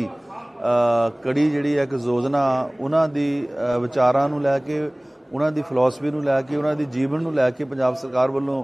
ਕੜੀ ਜਿਹੜੀ ਹੈ ਇੱਕ ਯੋਜਨਾ ਉਹਨਾਂ ਦੀ ਵਿਚਾਰਾਂ ਨੂੰ ਲੈ ਕੇ ਉਹਨਾਂ ਦੀ ਫਿਲਾਸਫੀ ਨੂੰ ਲੈ ਕੇ ਉਹਨਾਂ ਦੀ ਜੀਵਨ ਨੂੰ ਲੈ ਕੇ ਪੰਜਾਬ ਸਰਕਾਰ ਵੱਲੋਂ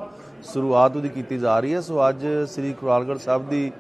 ਸ਼ੁਰੂਆਤ ਉਹਦੀ ਕੀਤੀ ਜਾ ਰਹੀ ਹੈ। ਸੋ ਅੱਜ ਸ੍ਰੀ ਖੁਰਾਲਗੜ੍ਹ ਸਾਹਿਬ ਦੀ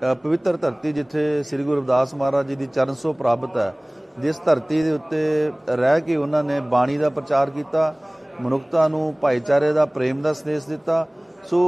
ਪਵਿੱਤਰ ਧਰਤੀ ਜਿੱਥੇ ਸ੍ਰੀ ਗੁਰੂ ਰਵਿਦਾਸ ਮਹਾਰਾਜ ਜੀ ਦੀ ਚਰਨ ਛੋਹ ਪ੍ਰਾਪਤ ਹੈ, ਜਿਸ ਧਰਤੀ ਦੇ ਉੱਤੇ ਰਹਿ ਕੇ ਉਹਨਾਂ ਨੇ ਬਾਣੀ ਦਾ ਪ੍ਰਚਾਰ ਕੀਤਾ, ਮਨੁੱਖਤਾ ਨੂੰ ਭਾਈਚਾਰੇ ਦਾ, ਪ੍ਰੇਮ ਦਾ ਸੰਦੇਸ਼ ਦਿੱਤਾ। ਸੋ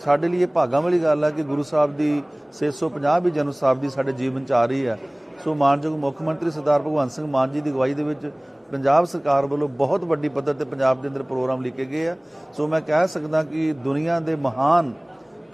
ਸਾਡੇ ਲਈ ਇਹ ਭਾਗਾਂ ਵਾਲੀ ਗੱਲ ਹੈ ਕਿ ਗੁਰੂ ਸਾਹਿਬ ਦੀ 650 ਵੀ ਜਨਮ ਦੀ ਸਾਡੇ ਜੀਵਨ ਚ ਆ ਰਹੀ ਹੈ। ਸੋ ਮਾਨਯੋਗ ਮੁੱਖ ਮੰਤਰੀ ਸਰਦਾਰ ਭਗਵੰਤ ਸਿੰਘ ਮਾਨ ਜੀ ਦੀ ਅਗਵਾਈ ਦੇ ਵਿੱਚ ਪੰਜਾਬ ਸਰਕਾਰ ਵੱਲੋਂ ਬਹੁਤ ਵੱਡੀ ਪੱਧਰ ਤੇ ਪੰਜਾਬ ਦੇ ਅੰਦਰ ਪ੍ਰੋਗਰਾਮ ਲਿਖੇ ਗਏ ਆ। ਸੋ ਮੈਂ ਕਹਿ ਸਕਦਾ ਕਿ ਦੁਨੀਆ ਦੇ ਮਹਾਨ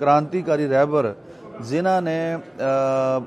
ਕ੍ਰਾਂਤੀਕਾਰੀ ਰਹਿਬਰ ਜਿਨ੍ਹਾਂ ਨੇ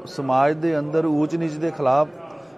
ਸਮਾਜ ਦੇ ਅੰਦਰ ਊਚ ਨੀਚ ਦੇ ਖਿਲਾਫ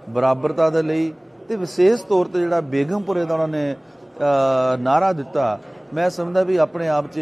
ਬਰਾਬਰਤਾ ਦੇ ਲਈ ਤੇ ਵਿਸ਼ੇਸ਼ ਤੌਰ ਤੇ ਜਿਹੜਾ ਬੇਗਮਪੁਰੇ ਦਾ ਉਹਨਾਂ ਨੇ ਅ, ਨਾਰਾ ਦਿੱਤਾ ਮੈਂ ਸਮਝਦਾ ਵੀ ਆਪਣੇ ਆਪ 'ਚ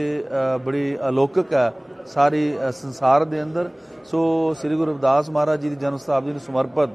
ਬੜੀ ਅਲੌਕਿਕ ਹੈ ਸਾਰੀ ਸੰਸਾਰ ਦੇ ਅੰਦਰ। ਸੋ ਸ੍ਰੀ ਗੁਰੂ ਰਵਿਦਾਸ ਮਹਾਰਾਜ ਜੀ ਦੀ ਜਨਮ ਸ਼ਤਾਬਦੀ ਨੂੰ ਸਮਰਪਿਤ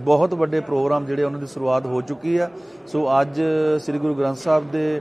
ਬਹੁਤ ਵੱਡੇ ਪ੍ਰੋਗਰਾਮ ਜਿਹੜੇ ਉਹਨਾਂ ਦੀ ਸ਼ੁਰੂਆਤ ਹੋ ਚੁੱਕੀ ਹੈ। ਸੋ ਅੱਜ ਸ੍ਰੀ ਗੁਰੂ ਗ੍ਰੰਥ ਸਾਹਿਬ ਦੇ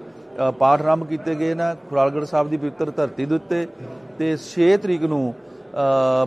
ਪਾਠ ਆਰੰਭ ਕੀਤੇ ਗਏ ਨੇ। ਖੁਰਾਲਗੜ੍ਹ ਸਾਹਿਬ ਦੀ ਪਵਿੱਤਰ ਧਰਤੀ ਦੇ ਉੱਤੇ ਤੇ 6 ਤਰੀਕ ਨੂੰ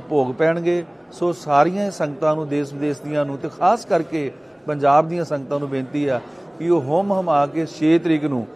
ਭੋਗ ਪੈਣਗੇ। ਸੋ ਸਾਰੀਆਂ ਸੰਗਤਾਂ ਨੂੰ ਦੇਸ਼ ਵਿਦੇਸ਼ ਦੀਆਂ ਨੂੰ ਤੇ ਖਾਸ ਕਰਕੇ ਪੰਜਾਬ ਦੀਆਂ ਸੰਗਤਾਂ ਨੂੰ ਬੇਨਤੀ ਆ ਕਿ ਉਹ ਹੋਮ ਹਮਾ ਕੇ 6 ਤਰੀਕ ਨੂੰ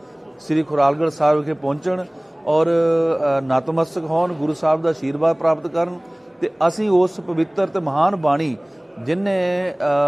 ਸ੍ਰੀ ਖੁਰਾਲਗੜ੍ਹ ਸਾਹਿਬ ਵਿਖੇ ਪਹੁੰਚਣ ਔਰ ਅ, ਨਤਮਸਤਕ ਹੋਣ ਗੁਰੂ ਸਾਹਿਬ ਦਾ ਆਸ਼ੀਰਵਾਦ ਪ੍ਰਾਪਤ ਕਰਨ ਤੇ ਅਸੀਂ ਉਸ ਪਵਿੱਤਰ ਤੇ ਮਹਾਨ ਬਾਣੀ ਜਿਨੇ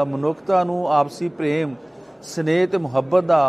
ਮਨੁੱਖਤਾ ਨੂੰ ਆਪਸੀ ਪ੍ਰੇਮ ਸਨੇਹ ਤੇ ਮੁਹੱਬਤ ਦਾ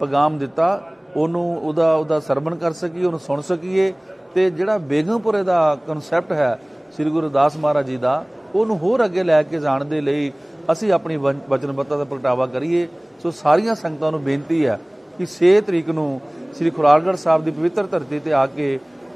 ਪੈਗਾਮ ਦਿੱਤਾ ਉਹਨੂੰ ਉਹਦਾ ਉਹਦਾ ਸਰਵਣ ਕਰ ਸਕੀਏ ਉਹਨੂੰ ਸੁਣ ਸਕੀਏ ਤੇ ਜਿਹੜਾ ਬੇਗਮਪੁਰੇ ਦਾ ਕਨਸੈਪਟ ਹੈ ਸ੍ਰੀ ਗੁਰੂ ਦਾਸ ਮਹਾਰਾਜ ਜੀ ਦਾ ਉਹਨੂੰ ਹੋਰ ਅੱਗੇ ਲੈ ਕੇ ਜਾਣ ਦੇ ਲਈ ਅਸੀਂ ਆਪਣੀ ਵਚਨਬੱਧਤਾ ਦਾ ਪ੍ਰਗਟਾਵਾ ਕਰੀਏ। ਸੋ ਸਾਰੀਆਂ ਸੰਗਤਾਂ ਨੂੰ ਬੇਨਤੀ ਹੈ ਕਿ 6 ਤਰੀਕ ਨੂੰ ਸ੍ਰੀ ਖੁਰਾਲਗੜ੍ਹ ਸਾਹਿਬ ਦੀ ਪਵਿੱਤਰ ਧਰਤੀ ਤੇ ਆ ਕੇ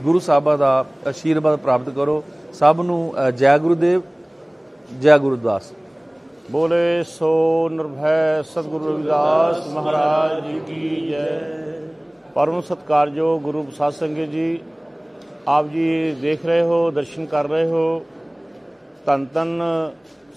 ਗੁਰੂ ਸਾਹਿਬਾਂ ਦਾ ਆਸ਼ੀਰਵਾਦ ਪ੍ਰਾਪਤ ਕਰੋ। ਸਭ ਨੂੰ ਅ, ਜੈ ਗੁਰੂਦੇਵ ਜੈ ਗੁਰਦਾਸ ਬੋਲੇ ਸੋ ਨਿਰਭੈ ਸਤਿਗੁਰੂ ਰਵਿਦਾਸ ਮਹਾਰਾਜ ਜੀ ਕੀ ਜੈ। ਪਰਮ ਸਤਕਾਰਯੋਗ ਗੁਰੂ ਪ੍ਰਸਾਦ ਸੰਗਤ ਜੀ ਆਪ ਜੀ ਦੇਖ ਰਹੇ ਹੋ, ਦਰਸ਼ਨ ਕਰ ਰਹੇ ਹੋ। ਧੰਨ ਧੰਨ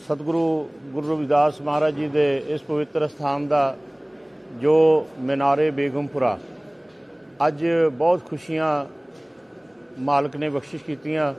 ਸਤਿਗੁਰੂ ਗੁਰੂ ਰਵਿਦਾਸ ਮਹਾਰਾਜ ਜੀ ਦੇ ਇਸ ਪਵਿੱਤਰ ਸਥਾਨ ਦਾ, ਜੋ ਮਿਨਾਰੇ ਬੇਗਮਪੁਰਾ। ਅੱਜ ਬਹੁਤ ਖੁਸ਼ੀਆਂ ਮਾਲਕ ਨੇ ਬਖਸ਼ਿਸ਼ ਕੀਤੀਆਂ।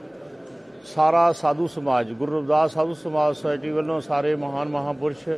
ਸਾਰਾ ਸਾਧੂ ਸਮਾਜ, ਗੁਰੂ ਰਵਿਦਾਸ ਸਾਧੂ ਸਮਾਜ ਸੁਸਾਇਟੀ ਵੱਲੋਂ ਸਾਰੇ ਮਹਾਨ ਮਹਾਪੁਰਸ਼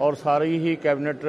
ਔਰ ਸਾਰੀ ਹੀ ਕੈਬਨਿਟ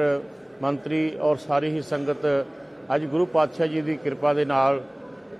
ਮੰਤਰੀ ਔਰ ਸਾਰੀ ਹੀ ਸੰਗਤ, ਅੱਜ ਗੁਰੂ ਪਾਤਸ਼ਾਹ ਜੀ ਦੀ ਕਿਰਪਾ ਦੇ ਨਾਲ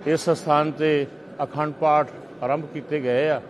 ਇਸ ਸਥਾਨ ਤੇ ਅਖੰਡ ਪਾਠ ਆਰੰਭ ਕੀਤੇ ਗਏ ਆ।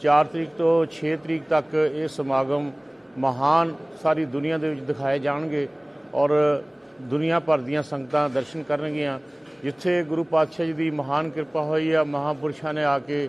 4 ਤਰੀਕ ਤੋਂ 6 ਤਰੀਕ ਤੱਕ ਇਹ ਸਮਾਗਮ ਮਹਾਨ ਸਾਰੀ ਦੁਨੀਆ ਦੇ ਵਿੱਚ ਦਿਖਾਏ ਜਾਣਗੇ ਔਰ ਦੁਨੀਆ ਭਰ ਦੀਆਂ ਸੰਗਤਾਂ ਦਰਸ਼ਨ ਕਰਨਗੀਆਂ। ਜਿੱਥੇ ਗੁਰੂ ਪਾਤਸ਼ਾਹ ਜੀ ਦੀ ਮਹਾਨ ਕਿਰਪਾ ਹੋਈ ਆ, ਮਹਾਪੁਰਸ਼ਾਂ ਨੇ ਆ ਕੇ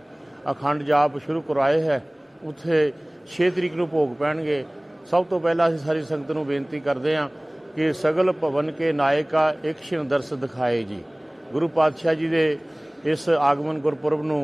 ਅਖੰਡ ਜਾਪ ਸ਼ੁਰੂ ਕਰਾਏ ਹੈ। ਉੱਥੇ 6 ਤਰੀਕ ਨੂੰ ਭੋਗ ਪੈਣਗੇ। ਸਭ ਤੋਂ ਪਹਿਲਾਂ ਅਸੀਂ ਸਾਰੀ ਸੰਗਤ ਨੂੰ ਬੇਨਤੀ ਕਰਦੇ ਹਾਂ ਕਿ ਸਗਲ ਭਵਨ ਕੇ ਨਾਇਕਾ ਇੱਕ ਸ਼ਿਵ ਦਰਸ ਦਿਖਾਏ ਜੀ। ਗੁਰੂ ਪਾਤਸ਼ਾਹ ਜੀ ਦੇ ਇਸ ਆਗਮਨ ਗੁਰਪੁਰਬ ਨੂੰ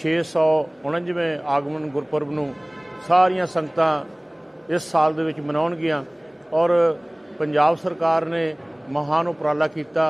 649ਵੇਂ ਆਗਮਨ ਗੁਰਪੁਰਬ ਨੂੰ ਸਾਰੀਆਂ ਸੰਗਤਾਂ ਇਸ ਸਾਲ ਦੇ ਵਿੱਚ ਮਨਾਉਣਗੀਆਂ ਔਰ ਪੰਜਾਬ ਸਰਕਾਰ ਨੇ ਮਹਾਨ ਉਪਰਾਲਾ ਕੀਤਾ।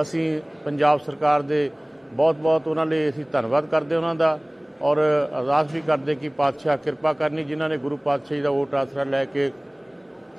ਅਸੀਂ ਪੰਜਾਬ ਸਰਕਾਰ ਦੇ ਬਹੁਤ-ਬਹੁਤ ਉਹਨਾਂ ਲਈ ਅਸੀਂ ਧੰਨਵਾਦ ਕਰਦੇ ਉਹਨਾਂ ਦਾ ਔਰ ਅਰਦਾਸ ਵੀ ਕਰਦੇ ਕਿ ਪਾਤਸ਼ਾਹ ਕਿਰਪਾ ਕਰਨੀ ਜਿਨ੍ਹਾਂ ਨੇ ਗੁਰੂ ਪਾਤਸ਼ਾਹ ਜੀ ਦਾ ਵੋਟ ਆਸਰਾ ਲੈ ਕੇ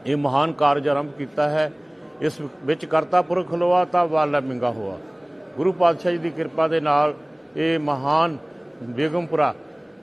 ਇਹ ਮਹਾਨ ਕਾਰਜ ਆਰੰਭ ਕੀਤਾ ਹੈ। ਇਸ ਵਿੱਚ ਕਰਤਾ ਪੁਰਖ ਲੋਆ ਤਾਂ ਵਾਲਾ ਮਿੰਗਾ ਹੋਆ। ਗੁਰੂ ਪਾਤਸ਼ਾਹ ਜੀ ਦੀ ਕਿਰਪਾ ਦੇ ਨਾਲ ਇਹ ਮਹਾਨ ਬੇਗਮਪੁਰਾ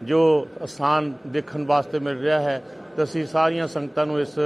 ਜੋ ਸਥਾਨ ਦੇਖਣ ਵਾਸਤੇ ਮਿਲ ਰਿਹਾ ਹੈ, ਤੇ ਅਸੀਂ ਸਾਰੀਆਂ ਸੰਗਤਾਂ ਨੂੰ ਇਸ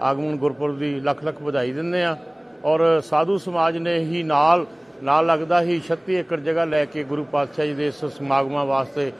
ਆਗਮਨ ਗੁਰਪੁਰਬ ਦੀ ਲੱਖ ਲੱਖ ਵਧਾਈ ਦਿੰਦੇ ਆ ਔਰ ਸਾਧੂ ਸਮਾਜ ਨੇ ਹੀ ਨਾਲ ਨਾਲ ਲੱਗਦਾ ਹੀ 36 ਏਕੜ ਜਗ੍ਹਾ ਲੈ ਕੇ ਗੁਰੂ ਪਾਤਸ਼ਾਹ ਜੀ ਦੇ ਇਸ ਸਮਾਗਮਾਂ ਵਾਸਤੇ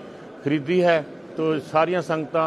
ਖਰੀਦੀ ਹੈ। ਤੋ ਸਾਰੀਆਂ ਸੰਗਤਾਂ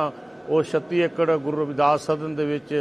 ਉਹ 36 ਏਕੜ ਗੁਰੂ ਰਵਿਦਾਸ ਸਦਨ ਦੇ ਵਿੱਚ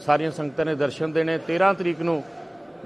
ਸਾਰੀਆਂ ਸੰਗਤਾਂ ਨੇ ਦਰਸ਼ਨ ਦੇਣੇ। 13 ਤਰੀਕ ਨੂੰ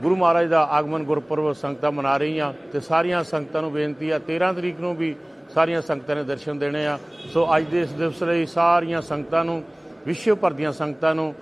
ਗੁਰੂ ਮਹਾਰਾਜ ਦਾ ਆਗਮਨ ਗੁਰਪੁਰਬ ਸੰਗਤਾਂ ਮਨਾ ਰਹੀਆਂ ਤੇ ਸਾਰੀਆਂ ਸੰਗਤਾਂ ਨੂੰ ਬੇਨਤੀ ਆ 13 ਤਰੀਕ ਨੂੰ ਵੀ ਸਾਰੀਆਂ ਸੰਗਤਾਂ ਨੇ ਦਰਸ਼ਨ ਦੇਣੇ ਆ। ਸੋ ਅੱਜ ਦੇ ਇਸ ਦਿਵਸ ਲਈ ਸਾਰੀਆਂ ਸੰਗਤਾਂ ਨੂੰ, ਵਿਸ਼ਵ ਭਰ ਦੀਆਂ ਸੰਗਤਾਂ ਨੂੰ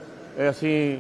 ਅਸੀਂ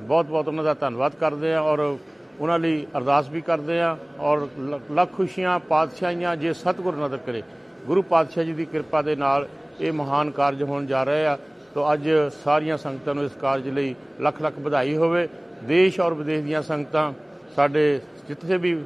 ਬਹੁਤ ਬਹੁਤ ਉਹਨਾਂ ਦਾ ਧੰਨਵਾਦ ਕਰਦੇ ਆ ਔਰ ਉਹਨਾਂ ਲਈ ਅਰਦਾਸ ਵੀ ਕਰਦੇ ਆ ਔਰ ਲ- ਲੱਖ ਖੁਸ਼ੀਆਂ, ਪਾਤਸ਼ਾਹੀਆਂ ਜੇ ਸਤਿਗੁਰ ਨਦਰ ਕਰੇ। ਗੁਰੂ ਪਾਤਸ਼ਾਹ ਜੀ ਦੀ ਕਿਰਪਾ ਦੇ ਨਾਲ ਇਹ ਮਹਾਨ ਕਾਰਜ ਹੋਣ ਜਾ ਰਹੇ ਆ। ਤੋ ਅੱਜ ਸਾਰੀਆਂ ਸੰਗਤਾਂ ਨੂੰ ਇਸ ਕਾਰਜ ਲਈ ਲੱਖ ਲੱਖ ਵਧਾਈ ਹੋਵੇ ਦੇਸ਼ ਔਰ ਵਿਦੇਸ਼ ਦੀਆਂ ਸੰਗਤਾਂ ਸਾਡੇ ਜਿੱਥੇ ਵੀ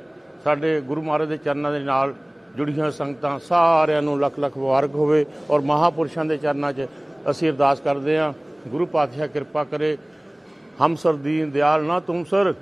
ਸਾਡੇ ਗੁਰੂ ਮਹਾਰਾਜ ਦੇ ਚਰਨਾਂ ਦੇ ਨਾਲ ਜੁੜੀਆਂ ਸੰਗਤਾਂ ਸਾਰਿਆਂ ਨੂੰ ਲੱਖ ਲੱਖ ਮੁਬਾਰਕ ਹੋਵੇ ਔਰ ਮਹਾਪੁਰਸ਼ਾਂ ਦੇ ਚਰਨਾਂ 'ਚ ਅਸੀਂ ਅਰਦਾਸ ਕਰਦੇ ਹਾਂ, ਗੁਰੂ ਪਾਤਸ਼ਾਹ ਕਿਰਪਾ ਕਰੇ। ਹਮ ਸਰ ਦੀਨ ਦਿਆਲ ਨਾ ਤੁਮ ਸਰ,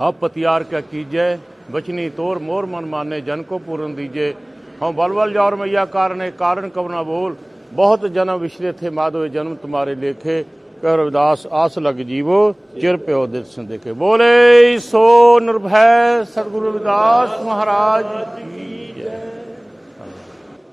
ਹਉ ਪਤਿਆਰ ਕਾ ਕੀਜੈ, ਬਚਨੀ ਤੋਰ ਮੋਰ ਮਨ ਮਾਨੇ ਜਨ ਕੋ ਪੂਰਨ ਦੀਜੇ। ਹਉ ਬਲ ਜੋਰ ਮਈਆ ਕਾਰਨੇ ਕਾਰਨ ਕਵਨਾ ਬੋਲ, ਬਹੁਤ ਜਨਮ ਵਿਸ਼ਰੇ ਥੇ ਮਾਧੋ ਜਨਮ ਤੁਮਾਰੇ ਲੇਖੇ। ਕਰ ਰਵਿਦਾਸ ਆਸ ਲਗ ਜੀਵੋ, ਚਿਰ ਪਿਓ ਦਿਰਸਨ ਦੇਖੇ ਬੋਲੇ ਸੋ ਨਿਰਭੈ ਸਤਿਗੁਰੂ ਰਵਿਦਾਸ ਮਹਾਰਾਜ ਕੀ ਜੈ।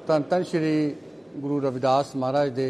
ਤਨ ਤਨ ਸ਼੍ਰੀ ਗੁਰੂ ਰਵਿਦਾਸ ਮਹਾਰਾਜ ਦੇ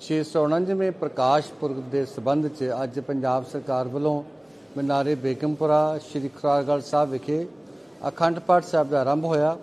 649ਵੇਂ ਪ੍ਰਕਾਸ਼ ਪੁਰਬ ਦੇ ਸਬੰਧ 'ਚ ਅੱਜ ਪੰਜਾਬ ਸਰਕਾਰ ਵੱਲੋਂ ਮਨਾਰੇ ਬੇਗਮਪੁਰਾ, ਸ਼੍ਰੀ ਖਰਾਗੜ ਸਾਹਿਬ ਵਿਖੇ ਅਖੰਡ ਪਾਠ ਸਾਹਿਬ ਦਾ ਆਰੰਭ ਹੋਇਆ।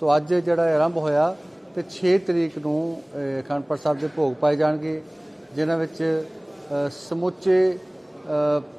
ਤੋਂ ਅੱਜ ਜਿਹੜਾ ਆਰੰਭ ਹੋਇਆ, ਤੇ 6 ਤਰੀਕ ਨੂੰ ਅਖੰਡ ਪਾਠ ਸਾਹਿਬ ਦੇ ਭੋਗ ਪਾਏ ਜਾਣਗੇ। ਜਿਨ੍ਹਾਂ ਵਿੱਚ ਸਮੁੱਚੇ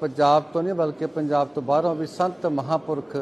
ਪੰਜਾਬ ਤੋਂ ਨਹੀਂ ਬਲਕਿ ਪੰਜਾਬ ਤੋਂ ਬਾਹਰੋਂ ਵੀ ਸੰਤ ਮਹਾਪੁਰਖ,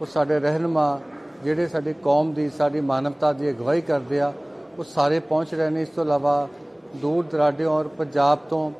ਉਹ ਸਾਡੇ ਰਹਿਨੁਮਾ, ਜਿਹੜੇ ਸਾਡੀ ਕੌਮ ਦੀ, ਸਾਡੀ ਮਾਨਵਤਾ ਦੀ ਅਗਵਾਈ ਕਰਦੇ ਆ, ਉਹ ਸਾਰੇ ਪਹੁੰਚ ਰਹੇ ਨੇ। ਇਸ ਤੋਂ ਇਲਾਵਾ ਦੂਰ ਦਰਾਡਿਓਂ ਔਰ ਪੰਜਾਬ ਤੋਂ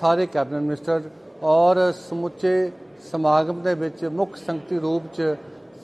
ਸਾਰੇ ਕੈਬਨਿਟ ਮਿਨਿਸਟਰ ਔਰ ਸਮੁੱਚੇ ਸਮਾਗਮ ਦੇ ਵਿੱਚ ਮੁੱਖ ਸੰਗਤੀ ਰੂਪ ਚ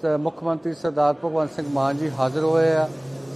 ਸ- ਮੁੱਖ ਮੰਤਰੀ ਸਰਦਾਰ ਭਗਵੰਤ ਸਿੰਘ ਮਾਨ ਜੀ ਹਾਜ਼ਰ ਹੋਏ ਆ।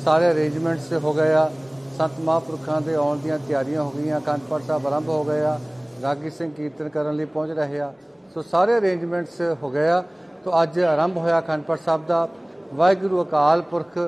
ਸਾਰੇ ਅਰੇਂਜਮੈਂਟਸ ਹੋ ਗਏ ਆ। ਸੰਤ ਮਹਾਂਪੁਰਖਾਂ ਦੇ ਆਉਣ ਦੀਆਂ ਤਿਆਰੀਆਂ ਹੋ ਗਈਆਂ, ਅਖੰਡ ਸਾਹਿਬ ਆਰੰਭ ਹੋ ਗਏ ਆ ਰਾਗੀ ਸਿੰਘ ਕੀਰਤਨ ਕਰਨ ਲਈ ਪਹੁੰਚ ਰਹੇ ਆ। ਸੋ ਸਾਰੇ ਅਰੇਂਜਮੈਂਟਸ ਹੋ ਗਏ ਆ। ਤੋਂ ਅੱਜ ਆਰੰਭ ਹੋਇਆ ਅਖੰਡ ਸਾਹਿਬ ਦਾ। ਵਾਹਿਗੁਰੂ ਅਕਾਲ ਪੁਰਖ,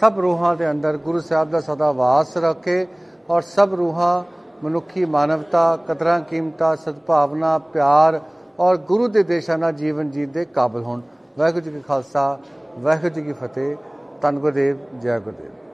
ਸਭ ਰੂਹਾਂ ਦੇ ਅੰਦਰ ਗੁਰੂ ਸਾਹਿਬ ਦਾ ਸਦਾ ਵਾਸ ਰੱਖੇ ਔਰ ਸਭ ਰੂਹਾਂ ਮਨੁੱਖੀ ਮਾਨਵਤਾ, ਕਦਰਾਂ ਕੀਮਤਾਂ, ਸਦਭਾਵਨਾ, ਪਿਆਰ ਔਰ ਗੁਰੂ ਦੇ ਦੇਸ਼ਾਂ ਨਾਲ ਜੀਵਨ ਜੀਣ ਦੇ ਕਾਬਿਲ ਹੋਣ। ਵਾਹਿਗੁਰੂ ਜੀ ਕਾ ਖਾਲਸਾ, ਵਾਹਿਗੁਰੂ ਜੀ ਕੀ ਫਤਿਹ। ਧੰਨ ਗੁਰਦੇਵ, ਜੈ ਗੁਰਦੇਵ।